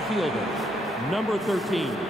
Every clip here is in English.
center fielder, number 13.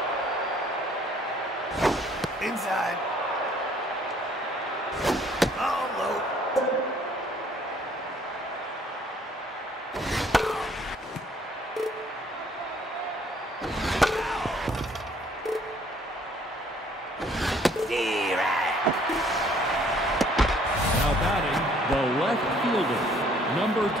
Number 10.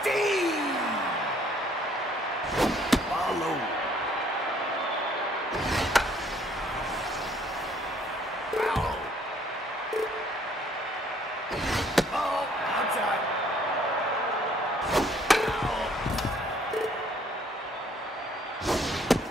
Steve. Ball low. Foul. Ball outside. Foul.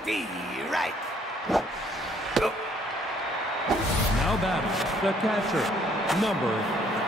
Steve right. Oh, Now batting, the catcher, number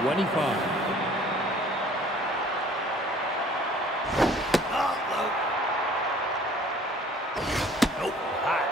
25. ball low. Nope, high.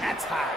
That's high.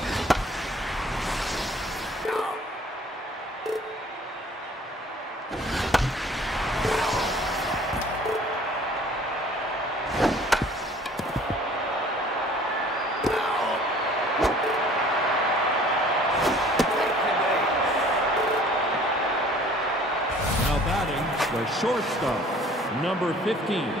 Now batting, the shortstop, number 15.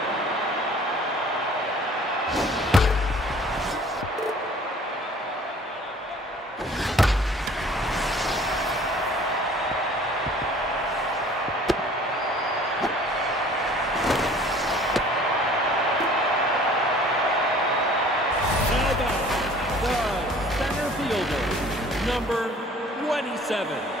Number 27.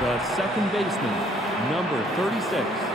the second baseman, number 36,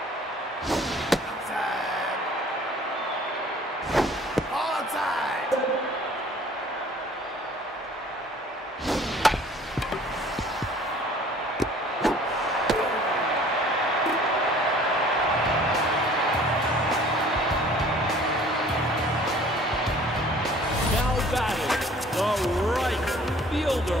the right fielder,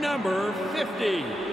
number 50.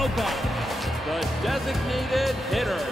The designated hitter,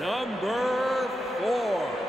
number four.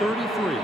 33.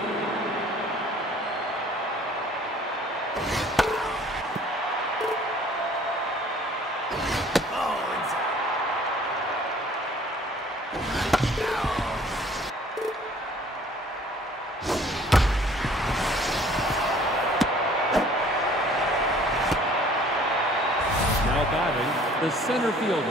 Now batting, the center fielder,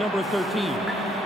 number 13,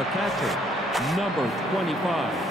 the catcher, number 25.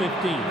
15.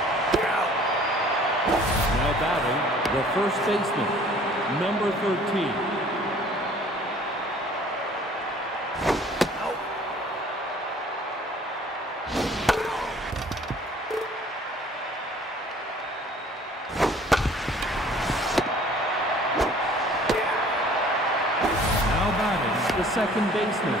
the second baseman,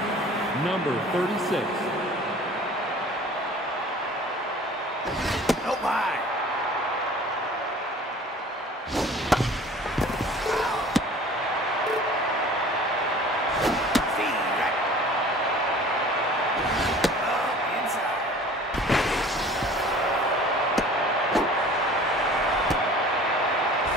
number 36,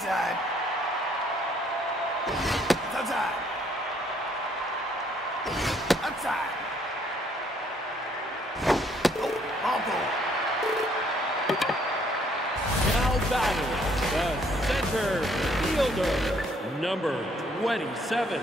inside. It's outside. Outside. Oh, ball Now battle the center fielder, number 27.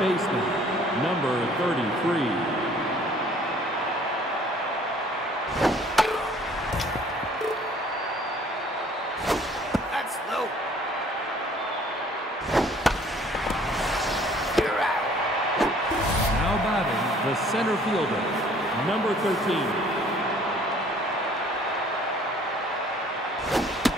space.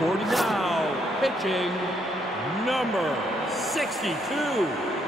Now, pitching number 62.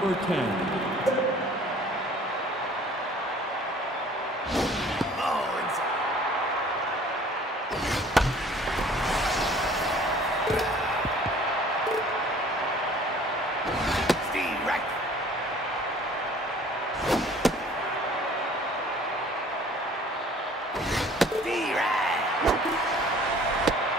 number 10.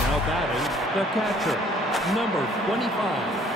Now batting, the catcher, number 25,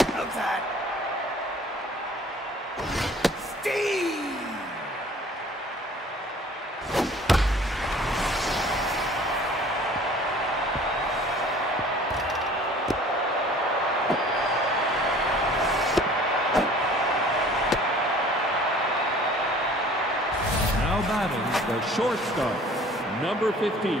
number 15.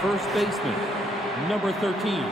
first baseman, number 13.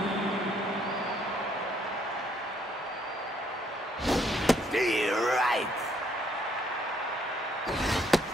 Steve Wright!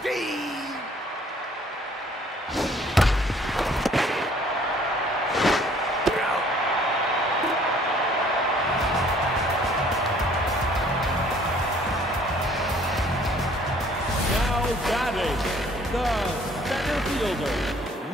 Steve!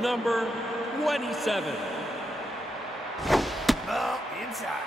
number 27. Oh, inside.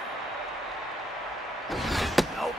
Nope.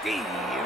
Steve.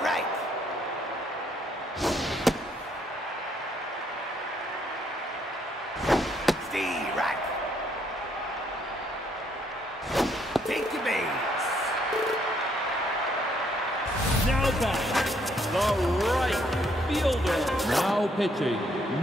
pitching,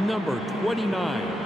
number 29,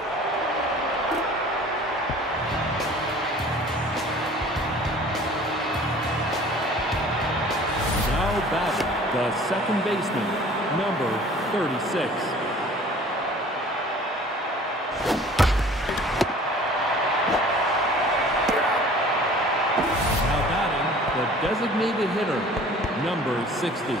60. Now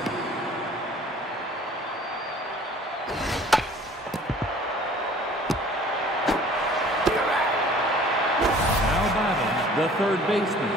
batting the third baseman,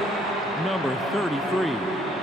number 33.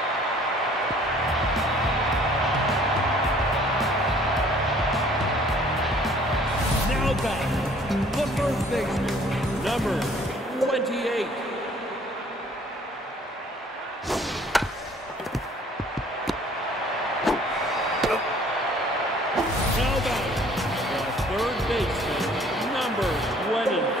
number 20.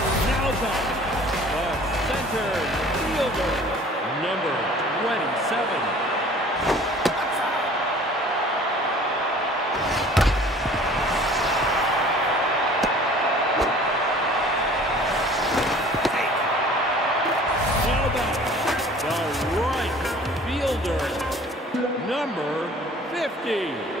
number 50.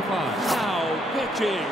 25. Now pitching,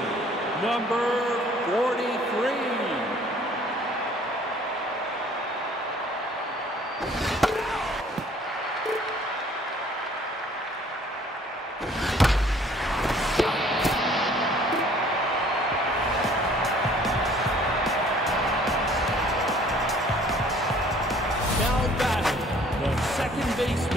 number 43.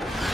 you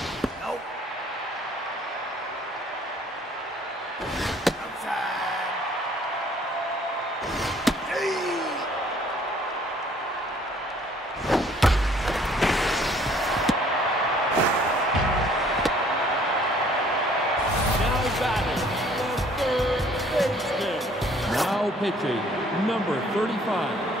Now pitching, number 35.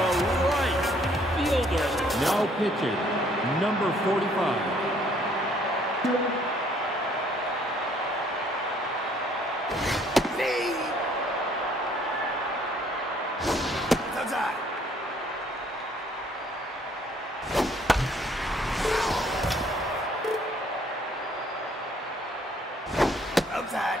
Outside.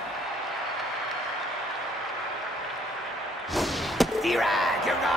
D-Rag, here we go.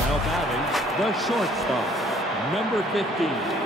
Now batting, the shortstop, number 15.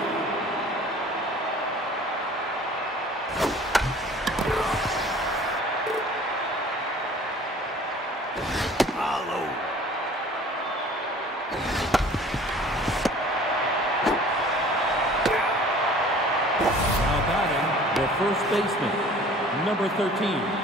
14.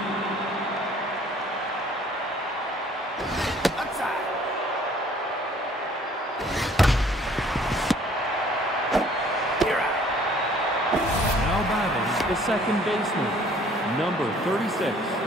second baseman, number 36,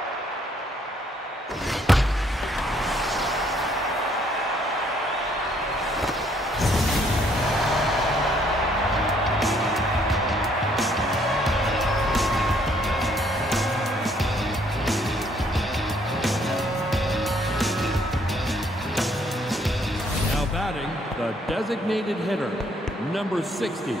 60. Now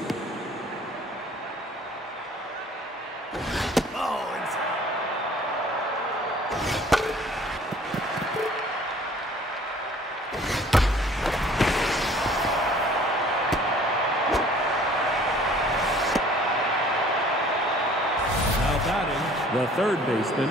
batting, the third baseman,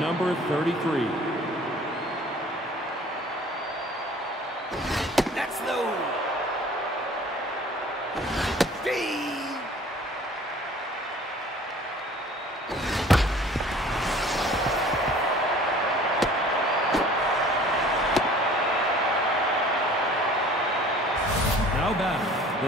number 33.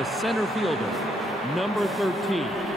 The center fielder, number 13.